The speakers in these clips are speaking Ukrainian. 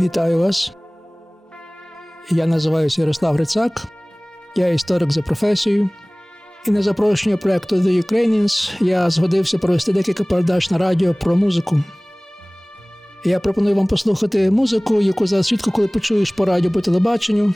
Вітаю вас. Я називаюся Ярослав Грицак, я історик за професією. І на запрошення проекту The Ukrainians я згодився провести декілька передач на радіо про музику. Я пропоную вам послухати музику, яку зараз рідко коли почуєш по радіо по телебаченню.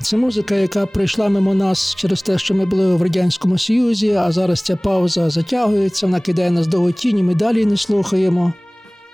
Це музика, яка прийшла мимо нас через те, що ми були в Радянському Союзі, а зараз ця пауза затягується, вона кидає нас довго тіні, ми далі не слухаємо.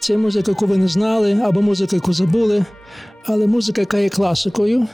Це музика, яку ви не знали, або музика, яку забули, але музика, яка є класикою.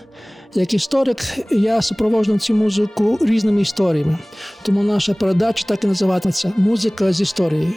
Як історик, я супроводжу цю музику різними історіями. Тому наша передача так і називатиметься Музика з історією.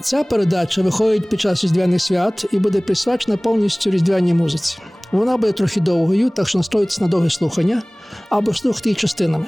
Ця передача виходить під час різдвяних свят і буде присвячена повністю різдвяній музиці. Вона буде трохи довгою, так що настроїться на довге слухання або слухати її частинами.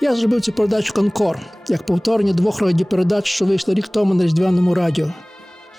Я зробив цю передачу Конкор як повторення двох радіопередач, що вийшли рік тому на різдвяному радіо.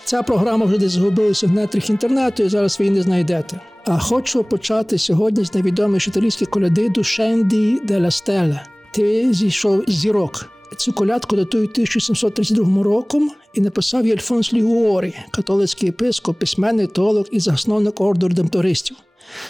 Ця програма вже десь згубилася в нетрих інтернету, і зараз ви її не знайдете. А хочу почати сьогодні з невідомої італійської коляди Душенді де ла Стелла. Ти зійшов зірок. Цю колядку датують 1732 роком і написав її Альфонс Лігуорі, католицький єпископ, письменник, теолог і засновник ордеру демтористів.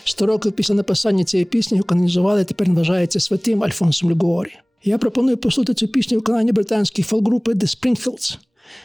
Сто років після написання цієї пісні його канонізували, тепер вважається святим Альфонсом Лігуорі. Я пропоную послухати цю пісню виконання британської фолк-групи The Springfields.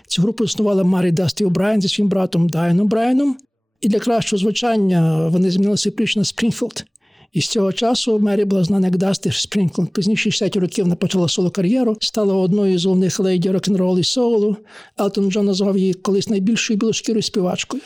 Цю групу існувала Марі Дасті О'Брайен зі своїм братом Дайоном О'Брайаном. І для кращого звучання вони змінили прізвище на Спрінгфілд. І з цього часу Мері була знана як Дасти Спрінгфілд. Пізніше 60 років вона почала соло кар'єру, стала одною з головних леді рок-н-ролу і соулу. Елтон Джон назвав її колись найбільшою білошкірою співачкою.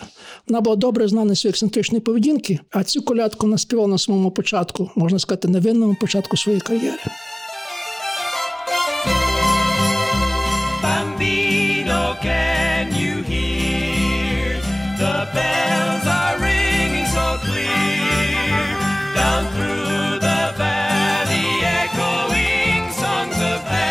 Вона була добре знана своєї ексцентричної поведінки, а цю колядку вона співала на самому початку, можна сказати, невинному початку своєї кар'єри.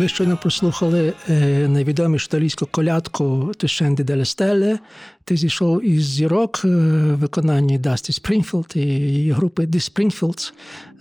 Ми щойно прослухали е, найвідомішу італійську колядку Tu scendi dalle stelle. Ти зійшов із зірок е, в виконанні Дасті Спрінгфілд і її групи The Springfields.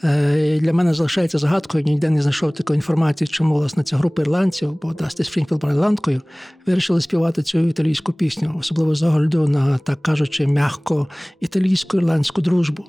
Е, Для мене залишається загадкою, ніде не знайшов такої інформації, чому власне ця група ірландців, бо Дасті Спрінгфілд була ірландкою, вирішили співати цю італійську пісню, особливо з огляду на, так кажучи, м'яко італійську ірландську дружбу.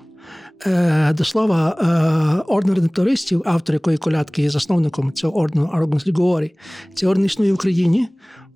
Е, До слова, е, орден редемтористів, автор якої колядки є засновником цього ордену Альфонс Лігуорі, цей орден існує в Україні.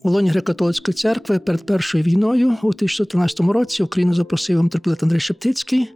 У лоні Греко-католицької церкви перед першою війною у 1613 році Україну запросив митрополит Андрій Шептицький.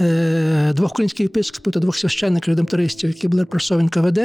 е, двох українських єпископів та двох священників редемтористів, які були репресовані КВД,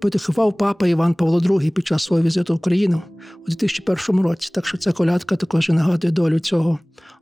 потихував папа Іван Павло II під час свого візиту в Україну у 2001 році. Так що ця колядка також нагадує долю цього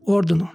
ордену.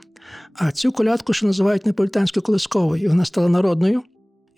А цю колядку ще називають неполітанською колисковою, вона стала народною.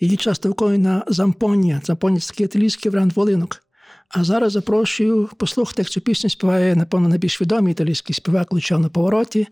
Її часто виконують на зампоння. Зампоння – це такий італійський варіант волинок. А зараз запрошую послухати, як цю пісню співає, напевно, найбільш відомий італійський співак Лучав на повороті.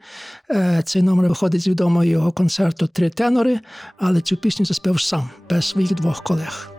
Е, цей номер виходить з відомого його концерту Три тенори, але цю пісню заспів сам, без своїх двох колег.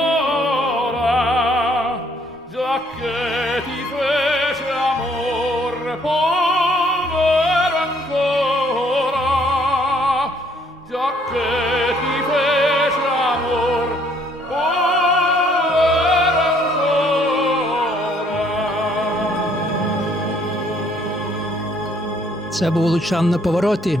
Це був Лучан на повороті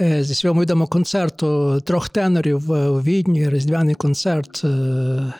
е, зі свого відомого концерту трьох тенорів е, у Відні, різдвяний концерт, е,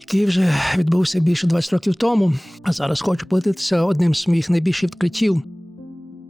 який вже відбувся більше 20 років тому. А зараз хочу поділитися одним з моїх найбільших відкриттів.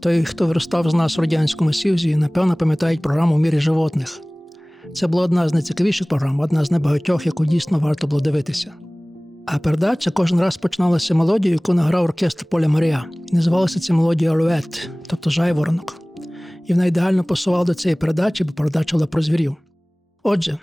Той, хто виростав з нас в Радянському Союзі, напевно, пам'ятають програму «В мірі животних. Це була одна з найцікавіших програм, одна з небагатьох, яку дійсно варто було дивитися. А передача кожен раз починалася мелодією, яку награв оркестр Поля Марія. Називалася ця мелодія Рует, тобто жайворонок. І вона ідеально пасувала до цієї передачі, бо передача була про звірів. Отже,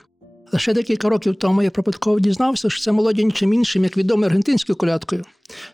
лише декілька років тому я випадково дізнався, що ця мелодія нічим іншим, як відома аргентинською колядкою.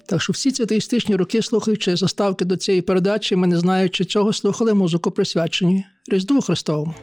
Так що всі ці атеїстичні роки, слухаючи заставки до цієї передачі, ми не знаючи цього, слухали музику присвячені Різдву Христовому.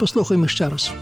Послухаймо ще раз.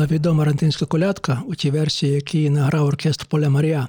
Була відома аргентинська колядка у тій версії, якій награв оркестр Поля Марія.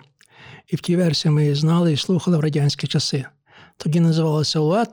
І в тій версії ми її знали і слухали в радянські часи. Тоді називалася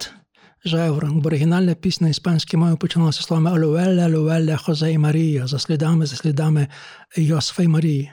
Жайворонг, бо оригінальна пісня на іспанській починалася словами Алювелля, Алювелля, Хозе і Марія, за слідами, за слідами Йосифа і Марії.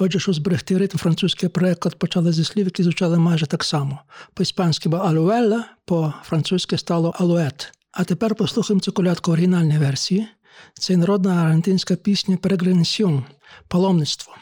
І Отже, щоб зберегти ритм, французький переклад почали зі слів, які звучали майже так само. По-іспанськи було алюелла, по-французьки стало алует. А тепер послухаємо цю колядку в оригінальній версії. Це народна аргентинська пісня Перегренсіон паломництво.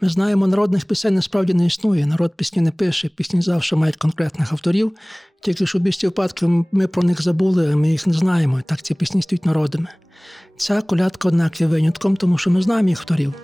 Ми знаємо, народних пісень насправді не існує. Народ пісні не пише, пісні завжди мають конкретних авторів. Тільки що в більшості випадків ми про них забули, ми їх не знаємо. Так ці пісні стають народами. Ця колядка, однак, є винятком, тому що ми знаємо їх авторів.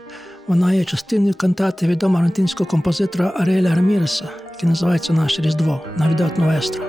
Вона є частиною кантати відомого аргентинського композитора Аріеля Раміреса, який називається Наше Різдво Навідат Нуестро.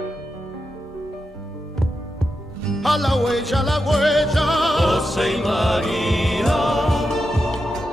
José y María,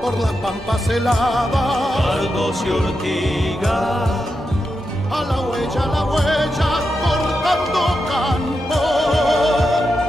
por la pampa celada. Cardos y Ortigas, A la huella, a la huella, cortando campo.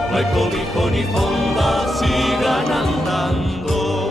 no hay cobijo ni fonda, sigan andando.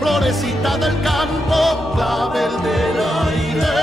Florecita del campo, clavel del aire.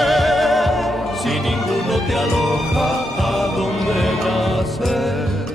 Si ninguno te aloja, ¿a dónde naces?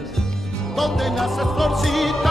Donde nace florcita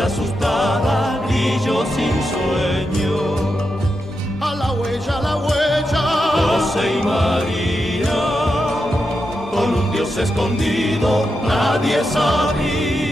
Palomita asustada, grillo sin sueño. A la huella, a la huella. José y María, con un Dios escondido, nadie sabía.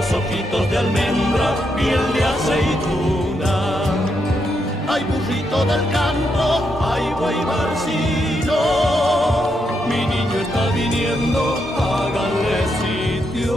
Los ojitos de almendra, piel de aceituna. Hay burrito del campo, Ay, barcino, mi niño está viniendo, háganle sitio.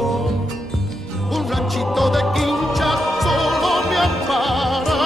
un ranchito de quincha solo me ampara.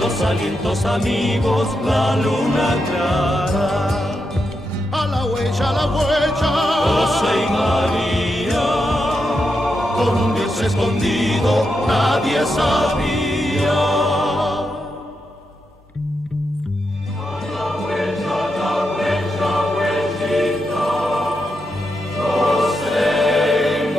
Los alientos amigos, la luna clara. A la huella, a la huella. José y María, con un Dios escondido, nadie sabía.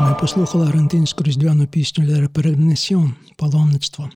Ми послухали аргентинську різдвяну пісню «Лера Перегнесіон» паломництво.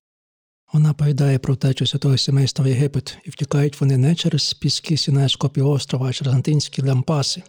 Вона повідає про втечу святого сімейства в Єгипет, і втікають вони не через піски Сінайського півострова, а через аргентинські лампаси.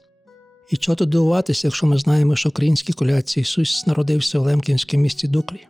І чого тут дивуватися, якщо ми знаємо, що українські колядці Ісус народився в Лемкінському місті Дуклі.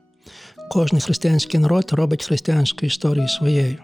Кожний християнський народ робить християнську історію своєю.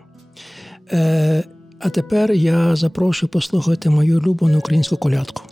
Е, а тепер я запрошую послухати мою улюблену українську колядку.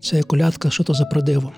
Це колядка «Що то за продиво».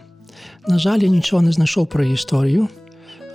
На жаль, я нічого не знайшов про її історію.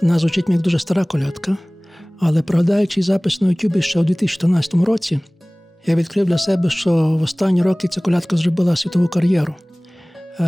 Вона звучить як дуже стара колядка, але проглядаючи запис на Ютубі ще у 2014 році, я відкрив для себе, що в останні роки ця колядка зробила світову кар'єру. Е,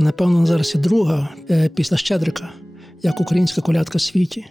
напевно, зараз і друга е, після Щедрика, як українська колядка в світі.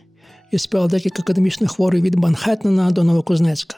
І співала декілька академічних хворів від Манхеттена до Новокузнецька.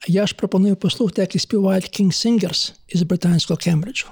А я ж пропоную послухати, як і співають King Singers із британського Кембриджу.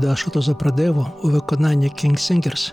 Це «Що то за прадиво» у виконанні King Singers.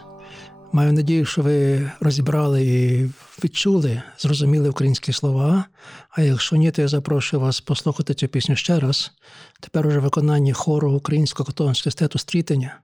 Маю надію, що ви розібрали і відчули, зрозуміли українські слова. А якщо ні, то я запрошую вас послухати цю пісню ще раз. Тепер уже виконанні хору Українського католицького стету стрітення.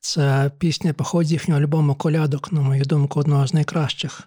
Це пісня походить з їхнього альбому Колядок, на мою думку, одного з найкращих.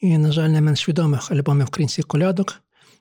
І, на жаль, не менш відомих альбомів українських колядок.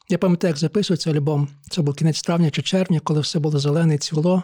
Я пам'ятаю, як записується альбом. Це був кінець травня чи червня, коли все було зелене і цвіло.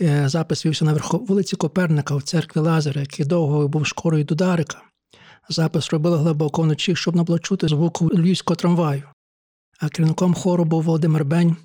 Е, запис вівся на верху вулиці Коперника в церкві Лазаря, який довго був шкорою Дударика. Запис робили глибоко вночі, щоб не було чути звуку львівського трамваю. А керівником хору був Володимир Бень.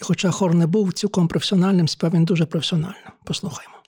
І хоча хор не був цілком професіональним, спів він дуже професіонально. Послухаймо.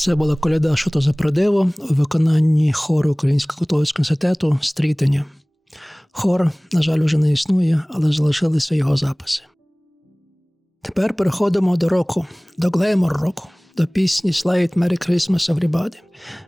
Це була коляда «Що то за продиво» у виконанні хору Українського католицького інституту Стрітення. Хор, на жаль, уже не існує, але залишилися його записи. Тепер переходимо до року, до глеймор року, до пісні «Slide Merry Christmas Everybody».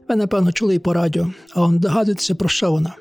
Ви, напевно, чули і по радіо, а он догадуєтеся, про що вона.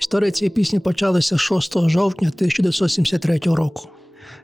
Історія цієї пісні почалася 6 жовтня 1973 року.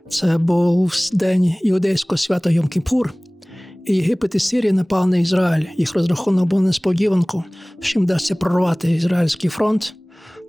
Це був день іудейського свята Йом-Кіпур – Єгипет і Сирія напали на Ізраїль. Їх розрахунок був несподіванку, їм вдасться прорвати ізраїльський фронт.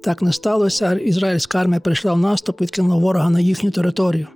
Так не сталося. Ізраїльська армія прийшла в наступ, відкинула ворога на їхню територію.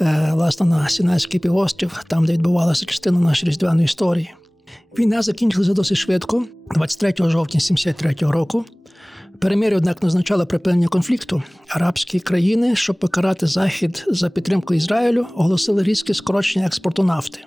Е, власне, на Сінайський півострів, там, де відбувалася частина нашої різдвяної історії. Війна закінчилася досить швидко, 23 жовтня 1973 року. Перемір'я, однак, не означало припинення конфлікту. Арабські країни, щоб покарати захід за підтримку Ізраїлю, оголосили різке скорочення експорту нафти,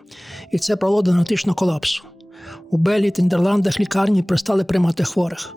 і це привело до енергетичного колапсу. У Белії та Нідерландах лікарні перестали приймати хворих.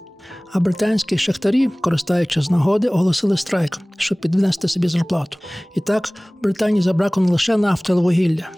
А британські шахтарі, користуючись з нагоди, оголосили страйк, щоб підвнести собі зарплату. І так в Британії забракло не лише нафти, але вугілля.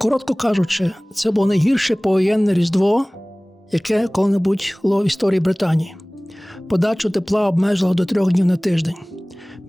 Коротко кажучи, це було найгірше повоєнне різдво, яке коли-небудь було в історії Британії. Подачу тепла обмежила до трьох днів на тиждень.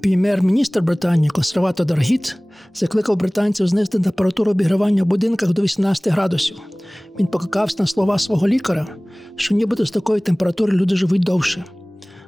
Прем'єр-міністр Британії, консерватор Даргіт, закликав британців знизити температуру обігрівання в будинках до 18 градусів. Він покликався на слова свого лікаря, що нібито з такої температури люди живуть довше.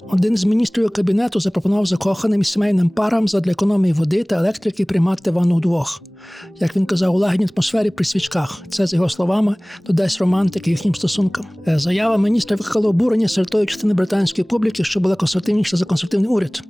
Один з міністрів кабінету запропонував закоханим і сімейним парам задля економії води та електрики приймати ванну вдвох. Як він казав, у лагідній атмосфері при свічках. Це, з його словами, додасть романтики їхнім стосункам. Е, заява міністра викликала обурення серед тої частини британської публіки, що була консервативніша за консервативний уряд.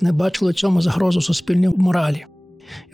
Вони бачили у цьому загрозу суспільній моралі.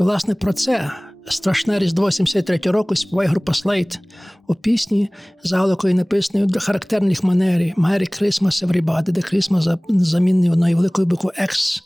І, власне, про це страшне різдво 73 року співає група Слейт у пісні, заголовкою написаної для характерних манері «Merry Christmas everybody», де Крисмас замінний одною великою буквою X.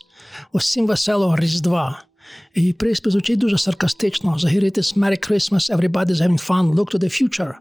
Усім веселого Різдва. І приспів звучить дуже саркастично. Загіритись Merry Christmas, everybody's having fun, look to the future.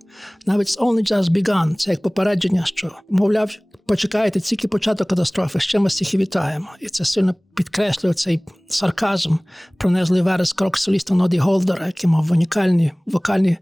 Now it's only just begun. Це як попередження, що, мовляв, почекайте тільки початок катастрофи, з чим вас всіх і вітаємо. І це сильно підкреслює цей сарказм, пронезлий верес крок соліста Ноді Голдера, який мав унікальні вокальні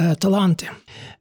е, таланти.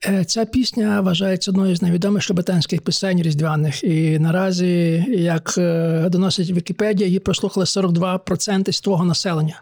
Е, ця пісня вважається одною з найвідоміших британських пісень різдвяних. І наразі, як е, доносить Вікіпедія, її прослухали 42% з твого населення.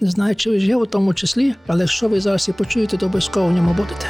Не знаю, чи ви ж є у тому числі, але якщо ви зараз і почуєте, то обов'язково в ньому будете.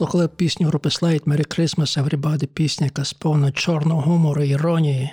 Слухали пісню групи Slate «Merry Christmas Everybody», пісня, яка сповнена чорного гумору іронії.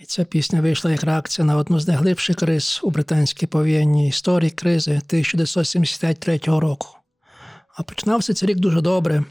І ця пісня вийшла як реакція на одну з найглибших криз у британській повоєнній історії кризи 1973 року. А починався цей рік дуже добре.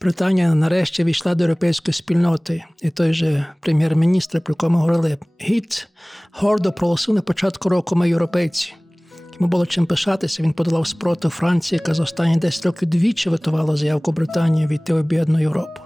Британія нарешті війшла до європейської спільноти, і той же прем'єр-міністр, про якому говорили, гід гордо проголосив на початку року ми європейці. Йому було чим пишатися. Він подолав спротив Франції, яка за останні 10 років двічі витувала заявку Британії війти в об'єднану Європу.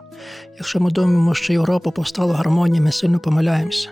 Якщо ми думаємо, що Європа повстала в гармонії, ми сильно помиляємося.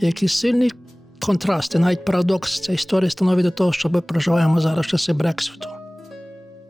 Який сильний контраст, і навіть парадокс цієї історії становить до того, що ми проживаємо зараз часи Брекситу.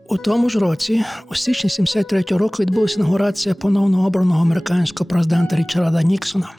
У тому ж році, у січні 73-го року, відбулася інаугурація поновно обраного американського президента Річарда Ніксона.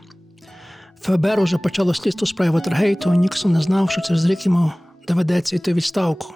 ФБР уже почало слідство справи Ватергейту, Ніксон не знав, що через рік йому доведеться йти у відставку.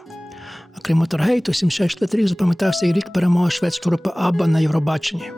А крім Ватергейту, 74 рік запам'ятався і рік перемоги шведської групи Абба на Євробаченні.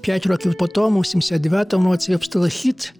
П'ять років по тому, у 79-му році, випустили хіт,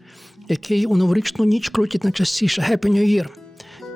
який у новорічну ніч крутять найчастіше Happy New Year.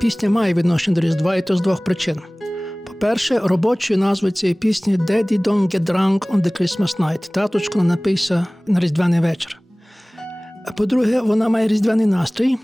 Пісня має відношення до Різдва, і то з двох причин. По-перше, робочою назвою цієї пісні Daddy Don't Get Drunk on the Christmas Night. Таточку не напився на різдвяний вечір. А по-друге, вона має різдвяний настрій.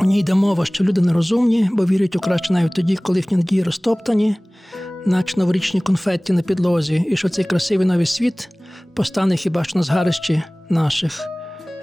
У ній йде мова, що люди нерозумні, бо вірять у краще навіть тоді, коли їхні надії розтоптані, наче новорічні конфетті на підлозі, і що цей красивий новий світ постане хіба що на згарищі наших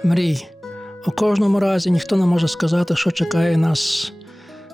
мрій. У кожному разі ніхто не може сказати, що чекає нас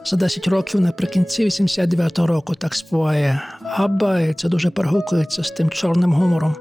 за 10 років наприкінці 89-го року. Так співає Абба, це дуже перегукується з тим чорним гумором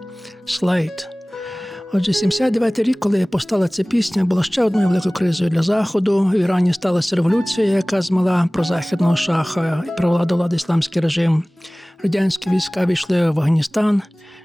Слейт. Отже, 79-й рік, коли постала ця пісня, була ще одною великою кризою для Заходу. В Ірані сталася революція, яка змала прозахідного шаха і привела до влади ісламський режим. Радянські війська війшли в Афганістан,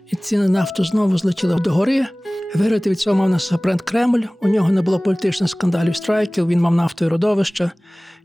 і ціни нафту знову злетіли догори. Виграти від цього мав насамперед Кремль. У нього не було політичних скандалів страйків, він мав нафту і родовище,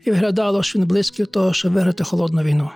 і виглядало, що він близький до того, щоб виграти холодну війну.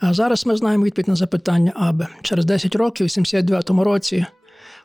А зараз ми знаємо відповідь на запитання Аби. Через 10 років, у 79-му році,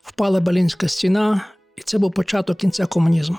впала Берлінська стіна, і це був початок кінця комунізму.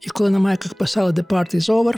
І коли на майках писали «The party is over»,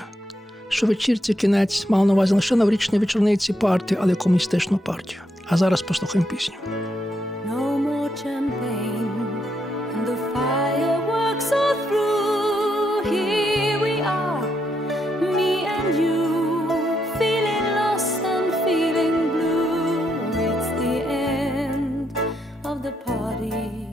що вечірці кінець мав на увазі не лише новорічні вечорниці партії, але й комуністичну партію. А зараз послухаємо пісню.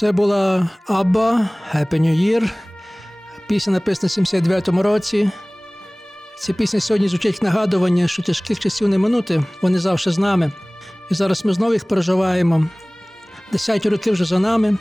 Це була Абба Happy New Year. Пісня написана в 79-му році. Ця пісня сьогодні звучить нагадування, що тяжких часів не минути, вони завжди з нами. І зараз ми знову їх переживаємо. Десяті роки вже за нами.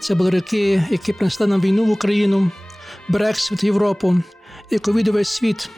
Це були роки, які принесли нам війну в Україну, Брексит Європу і ковідовий світ.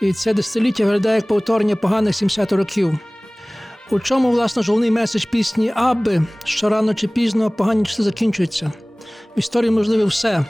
І це десятиліття виглядає як повторення поганих 70 років. У чому, власне, головний меседж пісні Абби, що рано чи пізно погані часи закінчуються. В історії можливе все.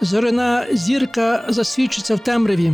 Зоряна зірка засвідчиться в темряві.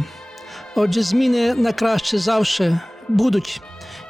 Отже, зміни на краще завжди будуть.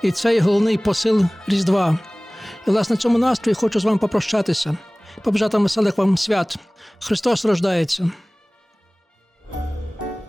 І це є головний посил Різдва. І, власне, цьому настрої хочу з вами попрощатися, побажати веселих вам свят. Христос рождається.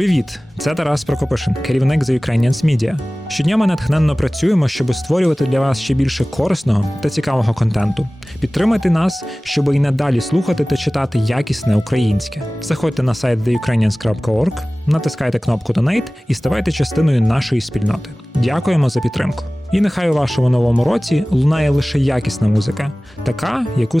Привіт! Це Тарас Прокопишин, керівник The Ukrainians Media. Щодня ми натхненно працюємо, щоб створювати для вас ще більше корисного та цікавого контенту. Підтримайте нас, щоб і надалі слухати та читати якісне українське. Заходьте на сайт theukrainians.org, натискайте кнопку Donate і ставайте частиною нашої спільноти. Дякуємо за підтримку. І нехай у вашому новому році лунає лише якісна музика, така, яку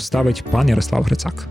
ставить пан Ярослав Грицак.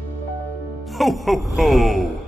Ho!